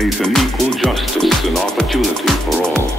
faith in equal justice and opportunity for all.